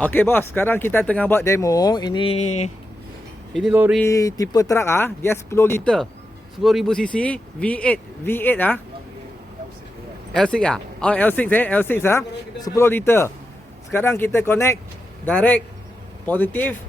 Okey bos, sekarang kita tengah buat demo. Ini ini lori tipe truk ah, dia 10 liter. 10,000 cc, V8, V8 ah. L6 ah. Oh L6 eh, L6 ah. 10 liter. Sekarang kita connect direct positif.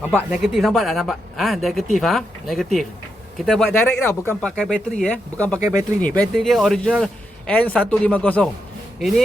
Nampak negatif nampak tak nampak? Ah, negatif ah, negatif. Kita buat direct tau, bukan pakai bateri eh. Bukan pakai bateri ni. Bateri dia original N150. Ini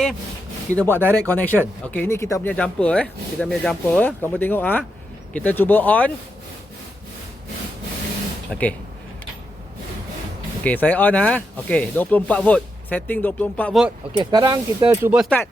kita buat direct connection. Okey, ini kita punya jumper eh. Kita punya jumper. Kamu tengok ah. Kita cuba on. Okey. Okey, saya on ah. Okey, 24 volt. Setting 24 volt. Okey, sekarang kita cuba start.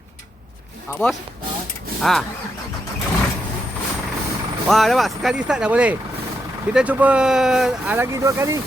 Ah, bos. Ah. Wah, nampak sekali start dah boleh. Kita cuba ah, lagi dua kali.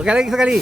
Okey, lagi sekali.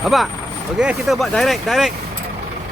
Nampak? Okey, kita buat direct, direct.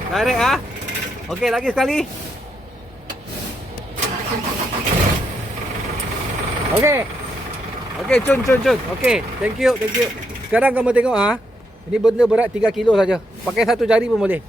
Direct ah. Okey, lagi sekali. Okey. Okey, cun cun cun. Okey, thank you, thank you. Sekarang kamu tengok ah. Ini benda berat 3 kilo saja. Pakai satu jari pun boleh.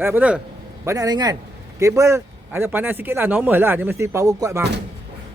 Eh, betul. Banyak ringan. Kabel ada panas sikit lah. Normal lah. Dia mesti power kuat bang.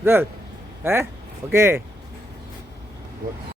Betul? Eh? Okey.